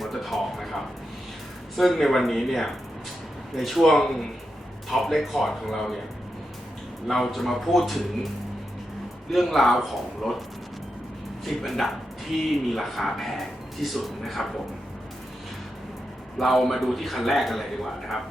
MMT Man Motor Talk นะครับ ซึ่งในวันนี้เนี่ยในช่วงท็อปเรคคอร์ดของเราเนี่ย เราจะมาพูดถึงเรื่องราวของรถ 10 อันดับที่มีราคาแพงที่สุดนะครับผม เรามาดูที่คันแรกกันเลยดีกว่านะครับ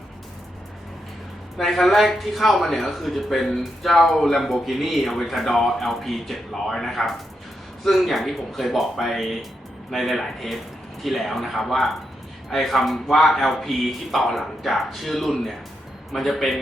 ในคันแรกที่เข้ามาเนี่ยก็คือจะเป็นเจ้า Lamborghini Aventador LP 700 นะครับ ซึ่งอย่างที่ผมเคยบอกไปในหลาย ๆ เทป ที่แล้วนะครับว่าไอ้คำว่า LP ที่ต่อหลังจากชื่อรุ่นเนี่ยมันจะเป็น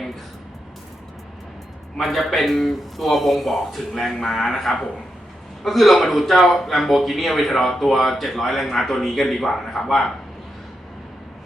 มันจะเป็นตัวบ่งบอกถึงแรงม้านะครับผม ก็คือเรามาดูเจ้า Lamborghini Aventador ตัว 700 แรงม้าตัวนี้กันดีกว่านะครับว่า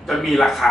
จะมีราคา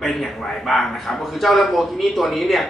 เป็นอย่างไรบ้างนะครับ ก็คือเจ้า Lamborghini ตัวนี้เนี่ย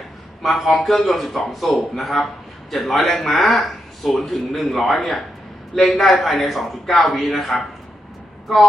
มาพร้อมเครื่องยนต์ 12 สูบนะครับ 700 แรงม้า 0 ถึง 100 เนี่ย เร่งได้ภายใน 2.9 วินะครับ ก็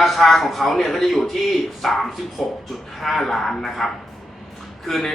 ราคาของเขาเนี่ยก็จะอยู่ที่ 36.5 ล้านนะครับ คือใน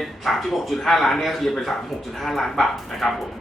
36.5 ล้านเนี่ยก็คือจะเป็น 36.5 ล้านบาทนะครับผม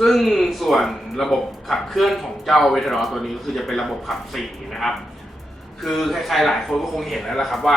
ซึ่งส่วนระบบขับเคลื่อนของเจ้าเวทรอตัวนี้ก็คือจะเป็นระบบขับสี่นะครับ คือใครๆหลายคนก็คงเห็นแล้วล่ะครับว่า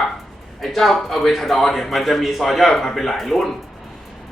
ไอ้เจ้าเวทดอเนี่ยมันจะมีซอยย่อยออกมาเป็นหลายรุ่น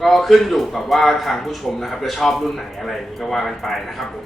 ก็ขึ้นอยู่กับว่าทางผู้ชมนะครับจะชอบรุ่นไหนอะไรอย่างนี้ก็ว่ากันไปนะครับผม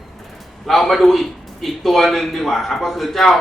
เรามาดูอีก อีกตัวหนึ่งดีกว่าครับ ก็คือเจ้า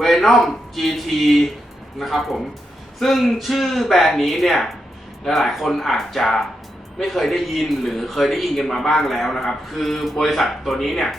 Venom GT นะครับผม ซึ่งชื่อแบรนด์นี้เนี่ยหลายๆคนอาจจะไม่เคยได้ยินหรือเคยได้ยินกันมาบ้างแล้วนะครับ คือบริษัทตัวนี้เนี่ย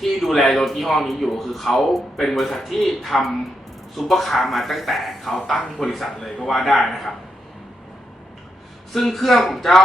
ที่ดูแลรถยี่ห้อนี้อยู่ คือเขาเป็นบริษัทที่ทำซูเปอร์คาร์มาตั้งแต่เขาตั้งบริษัทเลยก็ว่าได้นะครับ ซึ่งเครื่องของเจ้า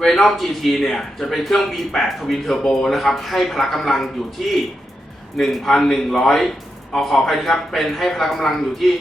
Venom GT เนี่ย จะเป็นเครื่อง V8 Twin Turbo นะครับ ให้พละกำลังอยู่ที่ 1,100เอาขออภัยนะครับเป็นให้พละกำลังอยู่ที่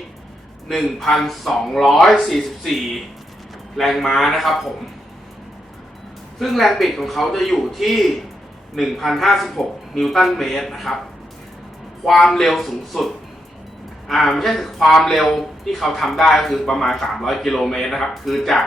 1,244 แรงม้านะครับผม ซึ่งแรงบิดของเขาจะอยู่ที่ 1,056 นิวตันเมตรนะครับ ความเร็วสูงสุด อ่าไม่ใช่ความเร็วที่เขาทำได้คือประมาณ 300 กิโลเมตรนะครับ คือจาก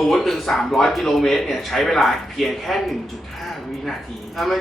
0ถึง300กิโลเมตรเนี่ยใช้เวลาเพียงแค่1.5วินาทีถ้าไม่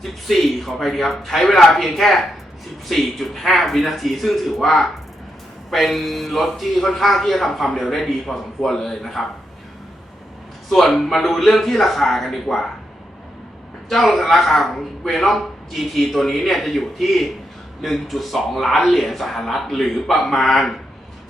14ขอไปดีครับ ใช้เวลาเพียงแค่14.5วินาที ซึ่งถือว่าเป็นรถที่ค่อนข้างที่จะทำความเร็วได้ดีพอสมควรเลยนะครับ ส่วนมาดูเรื่องที่ราคากันดีกว่า เจ้าราคาของ Venom GT ตัวนี้เนี่ยจะอยู่ที่ 1.2 ล้านเหรียญสหรัฐหรือประมาณ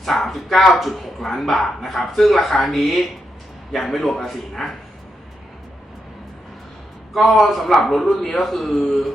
39.6 ล้านบาทนะครับ ซึ่งราคานี้ ยังไม่รวมภาษีนะ ก็สำหรับรถรุ่นนี้ก็คือ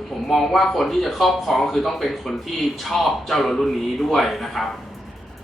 ผมมองว่าคนที่จะครอบครองคือต้องเป็นคนที่ชอบเจ้ารถรุ่นนี้ด้วยนะครับ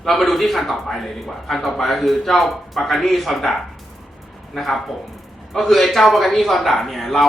เรามาดูที่คันต่อไปเลยดีกว่า คันต่อไปก็คือเจ้าปากานี่ซอนดะนะครับผมก็คือไอ้เจ้าปากานี่ซอนดะเนี่ยเรา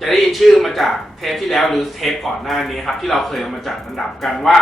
จะได้ยินชื่อมาจากเทปที่แล้วหรือเทปก่อนหน้านี้ครับ ที่เราเคยเอามาจัดอันดับกันว่า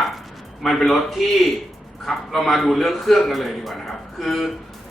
มันเป็นรถที่ครับ เรามาดูเรื่องเครื่องกันเลยดีกว่านะครับ คือ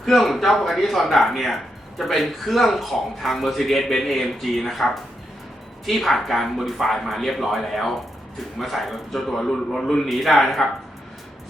เครื่องของเจ้าปากานี่ซอนดะเนี่ยจะเป็นเครื่องของทาง Mercedes-Benz AMG นะครับ ที่ผ่านการ modify มาเรียบร้อยแล้ว ถึงมาใส่รถเจ้าตัวรุ่นรถรุ่นนี้ได้นะครับ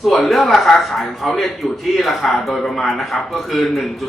ส่วนเรื่องราคาขายของเขาเนี่ยอยู่ที่ราคาโดยประมาณนะครับ ก็คือ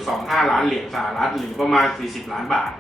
1.25 ล้านเหรียญสหรัฐหรือประมาณ 40 ล้านบาท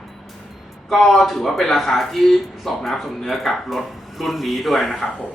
ก็ถือว่าเป็นราคาที่สอบน้ำสมเนื้อกับรถรุ่นนี้ด้วยนะครับผม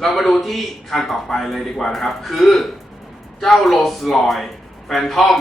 เรามาดูที่คันต่อไปเลยดีกว่านะครับ คือ เจ้า Rolls Royce Phantom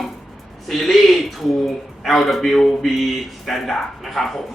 ซีรีส์ 2 LWB Standard นะครับผม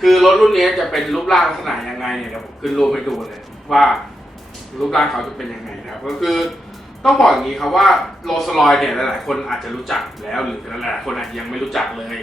คือรถรุ่นนี้จะเป็นรูปร่างลักษณะยังไงเนี่ยเดี๋ยวผมขึ้นรูปให้ดูเลยว่ารูปร่างเขาจะเป็นยังไงนะครับ ก็คือต้องบอกอย่างนี้ครับว่าโรสลอยเนี่ยหลาย ๆ คนอาจจะรู้จักแล้ว หรือหลายๆคนอาจจะยังไม่รู้จักเลย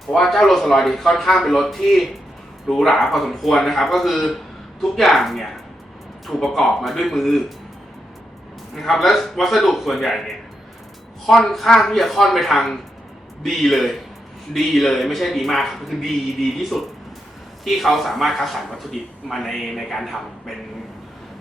เพราะว่าเจ้าโรสลอยนี่ค่อนข้างเป็นรถที่หรูหราพอสมควรนะครับ ก็คือทุกอย่างเนี่ยถูกประกอบมาด้วยมือ นะครับและวัสดุส่วนใหญ่เนี่ยค่อนข้างที่จะค่อนไปทางดีเลย ดีเลยไม่ใช่ดีมากครับคือดีดีที่สุด ที่เขาสามารถคัดสรรวัตถุดิบมาในในการทำเป็น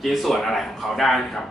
ชิ้นส่วนอะไรของเขาได้นะครับ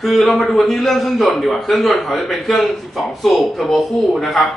คือเรามาดูที่เรื่องเครื่องยนต์ดีกว่า เครื่องยนต์เขาจะเป็นเครื่อง 12 สูบเทอร์โบคู่นะครับ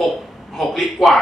6 6 ลิตรกว่า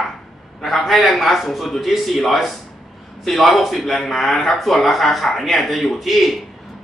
นะครับ ให้แรงม้าสูงสุดอยู่ที่ 400 460 แรงม้านะครับ ส่วนราคาขายเนี่ยจะอยู่ที่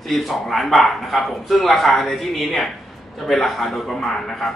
42 ล้านบาทนะครับผมซึ่งราคาในที่นี้เนี่ยจะเป็นราคาโดยประมาณนะครับ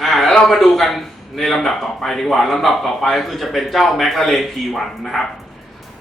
อ่าแล้วเรามาดูกันในลำดับต่อไปดีกว่าลำดับต่อไปก็คือจะเป็นเจ้า m c l a r e n P1 นะครับ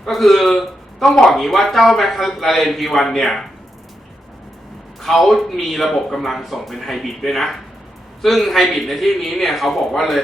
ก็คือต้องบอกงี้ว่าเจ้า m c l a r e n P1 เนี่ยเขามีระบบกำลังส่งเป็นไฮบริดด้วยนะ ซึ่งไฮบริดในที่นี้เนี่ยเขาบอกว่าเลย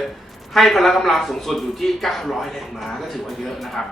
ให้พละกำลังสูงสุดอยู่ที่ 900 แรงม้าก็ถือว่าเยอะนะครับ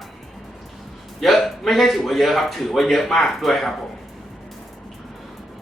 เยอะไม่ใช่ถือว่าเยอะครับ ถือว่าเยอะมากด้วยครับผม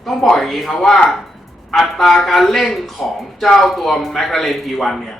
ต้องบอกอย่างนี้ครับว่า อัตราการเร่งของเจ้าตัว m c l a r e n P1 เนี่ย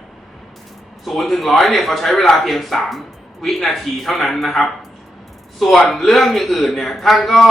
0ถึง100เนี่ยเขาใช้เวลาเพียง 3 วินาทีเท่านั้นนะครับ ส่วนเรื่องอย่างอื่นเนี่ยท่านก็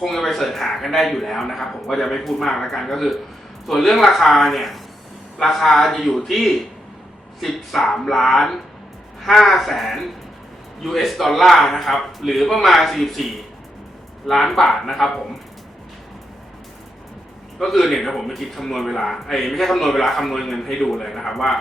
คงจะไปเสิร์ชหากันได้อยู่แล้วนะครับ ผมก็จะไม่พูดมากแล้วกันก็คือ ส่วนเรื่องราคาเนี่ย ราคาจะอยู่ที่ 13ล้าน5แสน US ดอลลาร์นะครับ หรือประมาณ 44 ล้านบาทนะครับผม ก็คือเนี่ยเดี๋ยวผมไปคิดคำนวณเวลาไอ้ไม่ใช่คำนวณเวลาคำนวณเงินให้ดูเลยนะครับว่า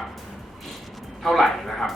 เท่าไหร่นะครับ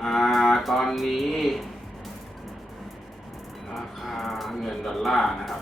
อ่าตอนนี้ราคาเงินดอลลาร์นะครับ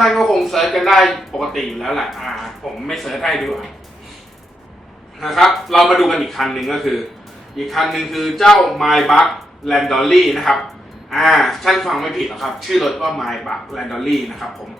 ท่านก็คงเซิร์ชกันได้ปกติอยู่แล้วแหละอ่าผมไม่เซิร์ชให้ดีกว่านะครับ เรามาดูกันอีกคันหนึ่งก็คือ อีกคันหนึ่งคือเจ้า My b u c l a n d o l y นะครับอ่าท่านฟังไม่ผิดหรอกครับ ชื่อรถว่า My b u c l a n d o l y นะครับผม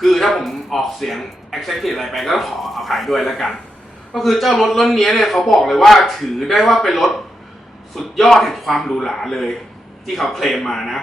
คือถ้าผมออกเสียง exact อะไรไปก็ขออภัยด้วยแล้วกัน ก็คือเจ้ารถรุ่นนี้เนี่ยเขาบอกเลยว่าถือได้ว่าเป็นรถสุดยอดแห่งความหรูหราเลย ที่เขาเคลมมานะ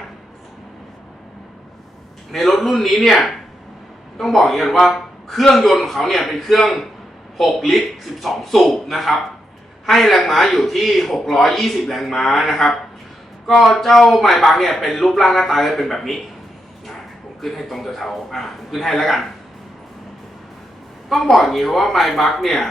ในรถรุ่นนี้เนี่ย ต้องบอกอย่างนี้ก่อนว่าเครื่องยนต์ของเขาเนี่ยเป็นเครื่อง 6 ลิตร 12 สูบนะครับ ให้แรงม้าอยู่ที่ 620 แรงม้านะครับ ก็เจ้าไมบักเนี่ยเป็นรูปร่างหน้าตาจะเป็นแบบนี้ผมขึ้นให้ตรงแถวๆอ่าผมขึ้นให้แล้วกัน ต้องบอกอย่างนี้เพราะว่าไมบักเนี่ย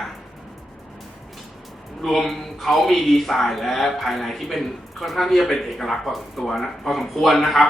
รวมเขามีดีไซน์และภายในที่เป็นค่อนข้างที่จะเป็นเอกลักษณ์พอสมตัวนะพอสมควรนะครับ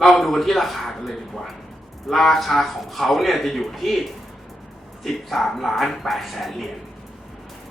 เราดูที่ราคากันเลยดีกว่า ราคาของเขาเนี่ยจะอยู่ที่ 13 ล้าน8แสนเหรียญ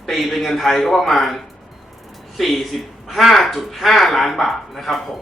ตีเป็นเงินไทยก็ประมาณ 45.5 ล้านบาทนะครับผม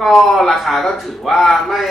ก็ราคาก็ถือว่าไม่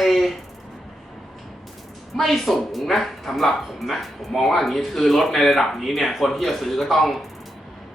ไม่สูงนะสำหรับผมนะ ผมมองว่าอย่างนี้คือรถในระดับนี้เนี่ย คนที่จะซื้อก็ต้อง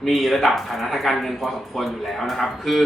มีระดับฐานะทางการเงินพอสมควรอยู่แล้วนะครับ คือ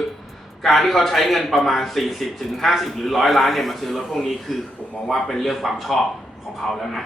การที่เขาใช้เงินประมาณ 40ถึง50 หรือร้อยล้านเนี่ยมาซื้อรถพวกนี้คือ ผมมองว่าเป็นเรื่องความชอบของเขาแล้วนะ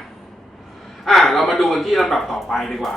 อ่า เรามาดูกันที่ลำดับต่อไปดีกว่า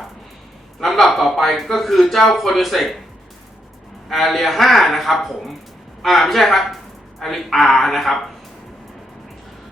ลำดับต่อไปก็คือเจ้าโคเดเซกอาเรีย5นะครับผม อ่าไม่ใช่ครับอาริอานะครับ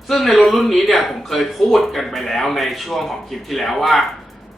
ซึ่งในรถรุ่นนี้เนี่ยผมเคยพูดกันไปแล้วในช่วงของคลิปที่แล้วว่า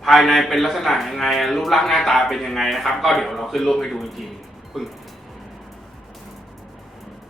ภายในเป็นลักษณะยังไง รูปร่างหน้าตาเป็นยังไงนะครับ ก็เดี๋ยวเราขึ้นรูปให้ดูอีกทีปึ้ง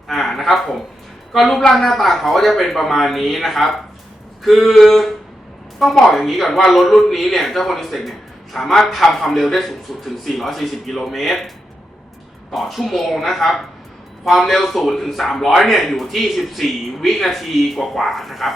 อ่านะครับผมก็รูปร่างหน้าตาเขาก็จะเป็นประมาณนี้นะครับ คือต้องบอกอย่างนี้ก่อนว่ารถรุ่นนี้เนี่ยเจ้าคอนดิเซกเนี่ย สามารถทำความเร็วได้สูงสุดถึง 440 กิโลเมตร ต่อชั่วโมงนะครับ ความเร็ว0ถึง 300 เนี่ยอยู่ที่ 14 วินาทีกว่าๆนะครับ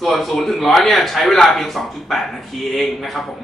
ส่วน 0 ถึง 100 เนี่ยใช้เวลาเพียง 2.8 นาทีเองนะครับผม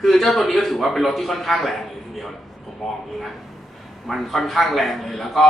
คือเจ้าตัวนี้ก็ถือว่าเป็นรถที่ค่อนข้างแรงเลยทีเดียว ผมมองอย่างนี้นะ มันค่อนข้างแรงเลยแล้วก็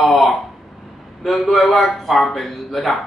เนื่องด้วยว่าความเป็นระดับ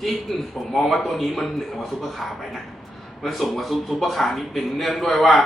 ที่ผมมองว่าตัวนี้มันเหนือกว่าซุปเปอร์คาร์ไปนะ มันสูงกว่าซุปเปอร์คาร์นิดหนึ่งเนื่องด้วยว่า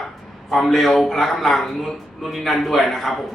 ความเร็วพละกำลังนู่นนู่นนี่นั่นด้วยนะครับผม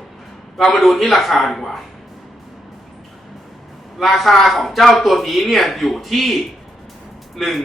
เรามาดูที่ราคาดีกว่า ราคาของเจ้าตัวนี้เนี่ยอยู่ที่หนึ่ง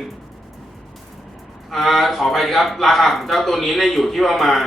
อขอไปครับ ราคาของเจ้าตัวนี้เนี่ยอยู่ที่ประมาณ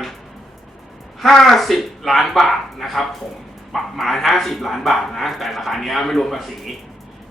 ห้าสิบล้านบาทนะครับ ผมประมาณห้าสิบล้านบาทนะ แต่ราคาเนี้ยไม่รวมภาษี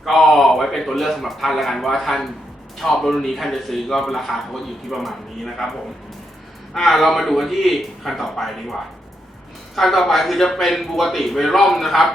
ก็ไว้เป็นตัวเลือกสำหรับท่านแล้วกันว่าท่าน ชอบรถรุ่นนี้ท่านจะซื้อก็ราคาเขาก็อยู่ที่ประมาณนี้นะครับผม อ่า เรามาดูกันที่คันต่อไปดีกว่า คันต่อไปคือจะเป็นบูกติเวรอมนะครับ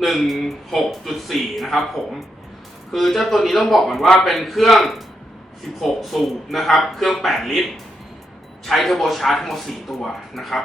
หนึ่งหกจุดสี่นะครับ ผม คือเจ้าตัวนี้ต้องบอกก่อนว่าเป็นเครื่อง16สูบนะครับ เครื่อง8ลิตร ใช้เทอร์โบชาร์จทั้งหมด4ตัวนะครับ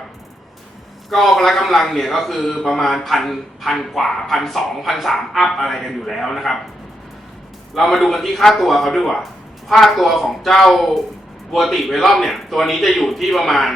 ก็พละกำลังเนี่ยก็คือประมาณพันพันกว่าพันสองพันสามอัพอะไรกันอยู่แล้วนะครับ เรามาดูกันที่ค่าตัวเขาดีกว่า ค่าตัวของเจ้าบัวติเวลอมเนี่ย ตัวนี้จะอยู่ที่ประมาณ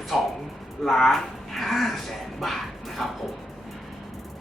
82 ล้าน5แสนบาทนะครับผม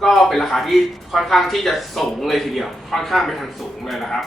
ก็เป็นราคาที่ค่อนข้างที่จะสูงเลยทีเดียว ค่อนข้างไปทางสูงเลยนะครับ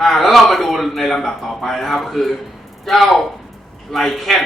อ่า แล้วเรามาดูในลำดับต่อไปนะครับ ก็คือเจ้าไลแคน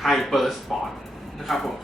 ไฮเปอร์สปอร์ตนะครับผม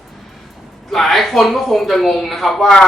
หลายคนก็คงจะงงนะครับว่า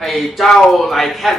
ไอ้เจ้าไลแคน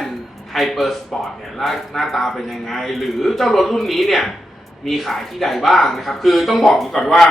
ไฮเปอร์สปอร์ตเนี่ยหน้าหน้าตาเป็นยังไง หรือเจ้ารถรุ่นนี้เนี่ยมีขายที่ใดบ้างนะครับ คือต้องบอกก่อนว่า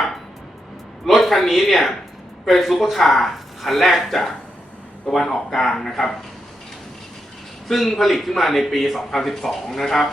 รถคันนี้เนี่ยเป็นซูเปอร์คาร์คันแรกจากตะวันออกกลางนะครับ ซึ่งผลิตขึ้นมาในปี 2012 นะครับ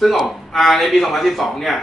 ซึ่งออกอาในปี 2012 เนี่ย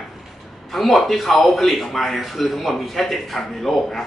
ทั้งหมดที่เขาผลิตออกมาเนี่ยคือทั้งหมดมีแค่ 7 คันในโลกนะ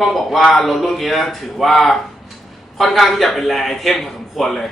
ต้องบอกว่ารถรุ่นนี้นะถือว่าค่อนข้างที่จะเป็นแรไอเทมพอสมควรเลย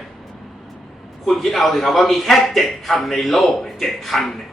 คุณคิดเอาสิครับว่ามีแค่7คันในโลกเนี่ย7คันเนี่ย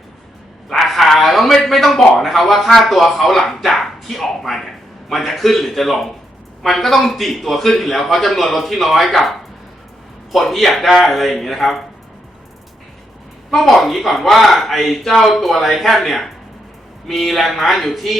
ราคาต้องไม่ไม่ต้องบอกนะครับ ว่าค่าตัวเขาหลังจากที่ออกมาเนี่ยมันจะขึ้นหรือจะลง มันก็ต้องจีตัวขึ้นอยู่แล้วเพราะจำนวนรถที่น้อยกับ คนที่อยากได้อะไรอย่างนี้นะครับ ต้องบอกอย่างนี้ก่อนว่า ไอ้เจ้าตัวไรแคบเนี่ย มีแรงม้าอยู่ที่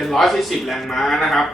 740 แรงม้านะครับ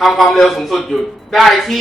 ทำความเร็วสูงสุดอยู่ได้ที่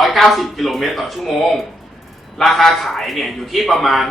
390 กิโลเมตรต่อชั่วโมง ราคาขายเนี่ยอยู่ที่ประมาณ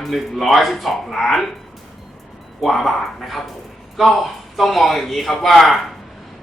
112 ล้านกว่าบาทนะครับผม ก็ต้องมองอย่างนี้ครับว่า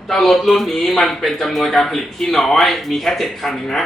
เจ้ารถรุ่นนี้มันเป็นจำนวนการผลิตที่น้อย มีแค่ 7 คันเองนะ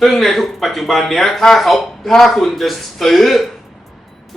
ซึ่งในทุกปัจจุบันเนี้ยถ้าเขาถ้าคุณจะซื้อ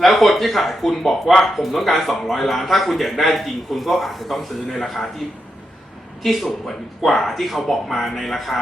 แล้วคนที่ขายคุณบอกว่าผมต้องการ 200 ล้าน ถ้าคุณอยากได้จริงคุณก็อาจจะต้องซื้อในราคาที่ที่สูงกว่ากว่าที่เขาบอกมาในราคา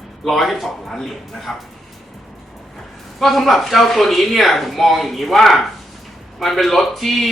112 ล้านเหรียญนะครับ ก็สำหรับเจ้าตัวนี้เนี่ยผมมองอย่างนี้ว่า มันเป็นรถที่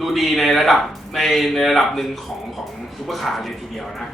ดูดีในระดับในในระดับหนึ่งของของซูเปอร์คาร์เลยทีเดียวนะ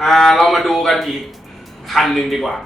อ่าเรามาดูกันอีกคันหนึ่งดีกว่า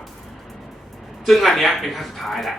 ซึ่งอันนี้เป็นคันสุดท้ายแหละ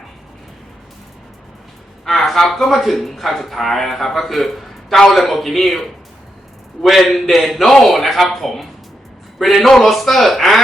อ่าครับก็มาถึงคันสุดท้ายนะครับ ก็คือเจ้า Lamborghini Veneno นะครับผม Veneno Roadster อ่า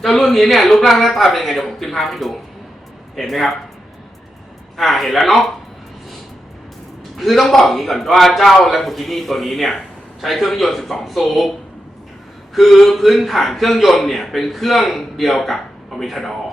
เจ้ารุ่นนี้เนี่ยรูปร่างหน้าตาเป็นยังไงเดี๋ยวผมขึ้นภาพให้ดู เห็นไหมครับ อ่าเห็นแล้วเนาะคือต้องบอกอย่างนี้ก่อนว่าเจ้า Lamborghini ตัวนี้เนี่ย ใช้เครื่องยนต์ 12 สูบคือพื้นฐานเครื่องยนต์เนี่ยเป็นเครื่องเดียวกับ a v e n t a d o r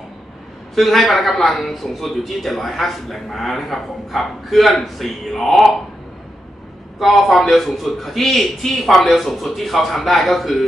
ซึ่งให้พละกำลังสูงสุดอยู่ที่ 750 แรงม้านะครับผมขับเคลื่อน 4 ล้อ ก็ความเร็วสูงสุดที่ที่ความเร็วสูงสุดที่เขาทำได้ก็คือ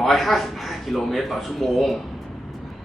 355 กิโลเมตรต่อชั่วโมง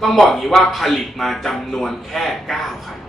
ต้องบอกอย่างนี้ว่าผลิตมาจำนวนแค่ 9 คัน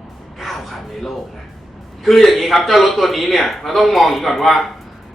9 คันในโลกนะ คืออย่างนี้ครับเจ้ารถตัวนี้เนี่ยเราต้องมองอย่างนี้ก่อนว่า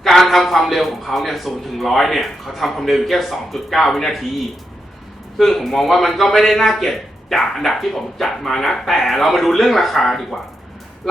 การทำความเร็วของเขาเนี่ยศูนย์ถึงร้อยเนี่ยเขาทำความเร็วอยู่แค่ 2.9 วินาที ซึ่งผมมองว่ามันก็ไม่ได้น่าเกลียดจากอันดับที่ผมจัดมานะ แต่เรามาดูเรื่องราคาดีกว่า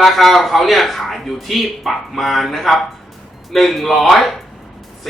ราคาของเขาเนี่ยขายอยู่ที่ประมาณนะครับ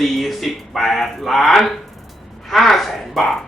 148 ล้าน5แสนบาท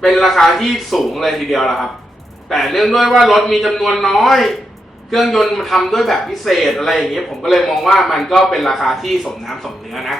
เป็นราคาที่สูงเลยทีเดียวละครับ แต่เนื่องด้วยว่ารถมีจำนวนน้อย เครื่องยนต์มาทำด้วยแบบพิเศษอะไรอย่างเงี้ยผมก็เลยมองว่ามันก็เป็นราคาที่สมน้ำสมเนื้อนะ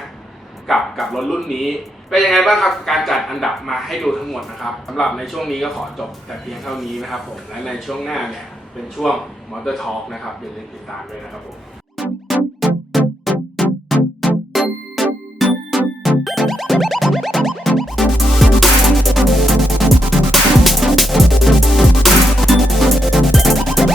กับกับรถรุ่นนี้เป็นยังไงบ้างครับการจัดอันดับมาให้ดูทั้งหมดนะครับสำหรับในช่วงนี้ก็ขอจบแต่เพียงเท่านี้นะครับผมและในช่วงหน้าเนี่ยเป็นช่วงมอเตอร์ทอล์กนะครับอย่าลืมติดตามด้วยนะครับผม